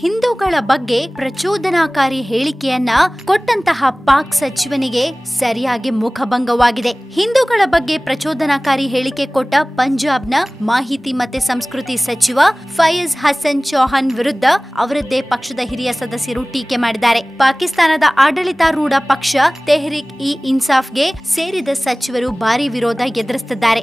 ಹಿಂದೂಗಳ ಬಗ್ಗೆ ಪ್ರಚೋದನಾಕಾರಿ ಹೇಳಿಕೆಯನ್ನ ಕೊಟ್ಟಂತಹ ಪಾಕ್ ಸಚಿವನಿಗೆ ಸರಿಯಾಗಿ ಮುಖಭಂಗವಾಗಿದೆ. ಹಿಂದೂಗಳ ಬಗ್ಗೆ ಪ್ರಚೋದನಾಕಾರಿ ಹೇಳಿಕೆ ಕೊಟ್ಟ ಪಂಜಾಬ್ನ ಮಾಹಿತಿ ಮತ್ತೆ ಸಂಸ್ಕೃತಿ ಸಚಿವ ಫೈಯಜ್ ಹಸನ್ ಚೌಹಾನ್ ವಿರುದ್ಧ ಅವರದ್ದೇ ಪಕ್ಷದ ಹಿರಿಯ ಸದಸ್ಯರು ಟೀಕೆ ಮಾಡಿದ್ದಾರೆ. ಪಾಕಿಸ್ತಾನದ ಆಡಳಿತಾರೂಢ ಪಕ್ಷ ತೆಹ್ರಿಕ್ ಇ ಇನ್ಸಾಫ್ಗೆ ಸೇರಿದ ಸಚಿವರು ಭಾರಿ ವಿರೋಧ ಎದುರಿಸುತ್ತಿದ್ದಾರೆ.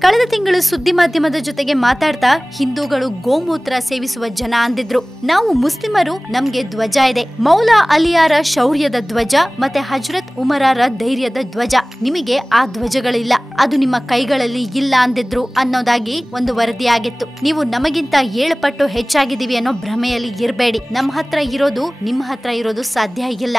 ಕಳೆದ ತಿಂಗಳು ಸುದ್ದಿ ಮಾಧ್ಯಮದ ಜೊತೆಗೆ ಮಾತಾಡ್ತಾ ಹಿಂದೂಗಳು ಗೋಮೂತ್ರ ಸೇವಿಸುವ ಜನ ಅಂದಿದ್ರು. ನಾವು ಮುಸ್ಲಿಮರು ನಮ್ಗೆ ಧ್ವಜ ಇದೆ. ಮೌಲಾ ಅಲಿಯಾರ ಶೌರ್ಯದ ಧ್ವಜ ಮತ್ತೆ ಹಜರತ್ ಉಮರಾರ ಧೈರ್ಯದ ಧ್ವಜ. ನಿಮಗೆ ಆ ಧ್ವಜಗಳಿಲ್ಲ. ಅದು ನಿಮ್ಮ ಕೈಗಳಲ್ಲಿ ಇಲ್ಲ ಅಂದಿದ್ರು ಅನ್ನೋದಾಗಿ ಒಂದು ವರದಿಯಾಗಿತ್ತು. ನೀವು ನಮಗಿಂತ ಏಳು ಪಟ್ಟು ಹೆಚ್ಚಾಗಿದ್ದೀವಿ ಅನ್ನೋ ಭ್ರಮೆಯಲ್ಲಿ ಇರಬೇಡಿ. ನಮ್ಮ ಹತ್ರ ಇರೋದು, ನಿಮ್ಮ ಹತ್ರ ಇರೋದು ಸಾಧ್ಯ ಇಲ್ಲ.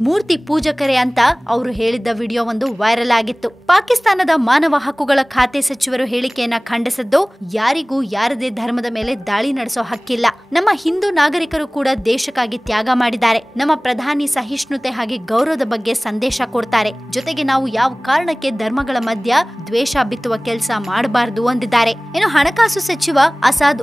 ಮೂರ್ತಿ ಪೂಜಕರೇ ಅಂತ ಅವರು ಹೇಳಿದ್ದ ವಿಡಿಯೋ ಒಂದು ವೈರಲ್ ಆಗಿತ್ತು. ಪಾಕಿಸ್ತಾನದ ಮಾನವ ಹಕ್ಕುಗಳ ಖಾತೆ ಸಚಿವರು ಹೇಳಿಕೆಯನ್ನ ಖಂಡಿಸಿದ್ದು, ಯಾರಿಗೂ ಯಾರದೇ ಧರ್ಮದ ಮೇಲೆ ದಾಳಿ ನಡೆಸೋ ಹಕ್ಕಿಲ್ಲ. ನಮ್ಮ ಹಿಂದೂ ನಾಗರಿಕರು ಕೂಡ ದೇಶಕ್ಕಾಗಿ ತ್ಯಾಗ ಮಾಡಿದ್ದಾರೆ. ನಮ್ಮ ಪ್ರಧಾನಿ ಸಹಿಷ್ಣುತೆ ಹಾಗೆ ಗೌರವದ ಬಗ್ಗೆ ಸಂದೇಶ ಕೊಡ್ತಾರೆ. ಜೊತೆಗೆ ನಾವು ಯಾವ ಕಾರಣಕ್ಕೆ ಧರ್ಮಗಳ ಮಧ್ಯ ದ್ವೇಷ ಬಿತ್ತುವ ಕೆಲಸ ಮಾಡಬಾರದು ಅಂದಿದ್ದಾರೆ. ಇನ್ನು ಹಣಕಾಸು ಸಚಿವ ಅಸಾದ್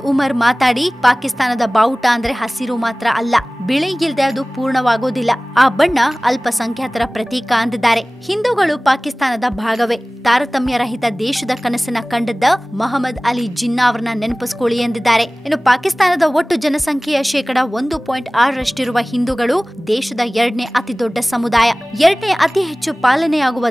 ಉಮರ್ ಮಾತಾಡಿ, ಪಾಕಿಸ್ತಾನದ ಬಾವುಟ ಅಂದ್ರೆ ಹಸಿರು ಮಾತ್ರ ಅಲ್ಲ, ಬಿಳಿ ಇಲ್ಲದೆ ಅದು ಪೂರ್ಣವಾಗೋದಿಲ್ಲ. ಆ ಬಣ್ಣ ಅಲ್ಪಸಂಖ್ಯಾತರ ಪ್ರತೀಕ ಅಂದಿದ್ದಾರೆ. ಹಿಂದೂಗಳು ಪಾಕಿಸ್ತಾನದ ಭಾಗವೇ. ತಾರತಮ್ಯ ರಹಿತ ದೇಶದ ಕನಸನ್ನ ಕಂಡದ್ದ ಮೊಹಮ್ಮದ್ ಅಲಿ ಜಿನ್ನಾ ಅವರನ್ನ ನೆನಪಿಸಿಕೊಳ್ಳಿ ಎಂದಿದ್ದಾರೆ. ಇನ್ನು ಪಾಕಿಸ್ತಾನದ ಒಟ್ಟು ಜನಸಂಖ್ಯೆಯ ಶೇಕಡ ಒಂದು ಪಾಯಿಂಟ್ ಆರರಷ್ಟಿರುವ ಹಿಂದೂಗಳು ದೇಶದ ಎರಡನೇ ಅತಿ ದೊಡ್ಡ ಸಮುದಾಯ. ಎರಡನೇ ಅತಿ ಹೆಚ್ಚು ಪಾಲನೆಯಾಗುವ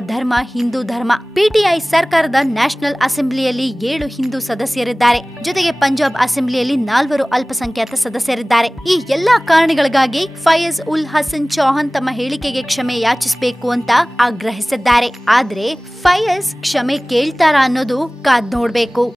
ಧರ್ಮ ಹಿಂದೂ ಧರ್ಮ. ಪಿಟಿಐ ಸರ್ಕಾರದ ನ್ಯಾಷನಲ್ ಅಸೆಂಬ್ಲಿಯಲ್ಲಿ ಏಳು ಹಿಂದೂ ಸದಸ್ಯರಿದ್ದಾರೆ. ಜೊತೆಗೆ ಪಂಜಾಬ್ ಅಸೆಂಬ್ಲಿಯಲ್ಲಿ ನಾಲ್ವರು ಅಲ್ಪಸಂಖ್ಯಾತ ಸದಸ್ಯರಿದ್ದಾರೆ. ಈ ಎಲ್ಲಾ ಕಾರಣಗಳಿಗಾಗಿ ಫಯಜ್ ಉಲ್ ಹಸನ್ ಚೌಹಾನ್ ತಮ್ಮ ಹೇಳಿಕೆಗೆ ಕ್ಷಮೆ ಯಾಚಿಸಬೇಕು ಅಂತ ಆಗ್ರಹಿಸಿದ್ದಾರೆ. ಆದ್ರೆ ಫಯಜ್ ಕ್ಷಮೆ ಕೇಳ್ತಾರಾ ಅನ್ನೋದು ಕಾದ್ ನೋಡ್ಬೇಕು.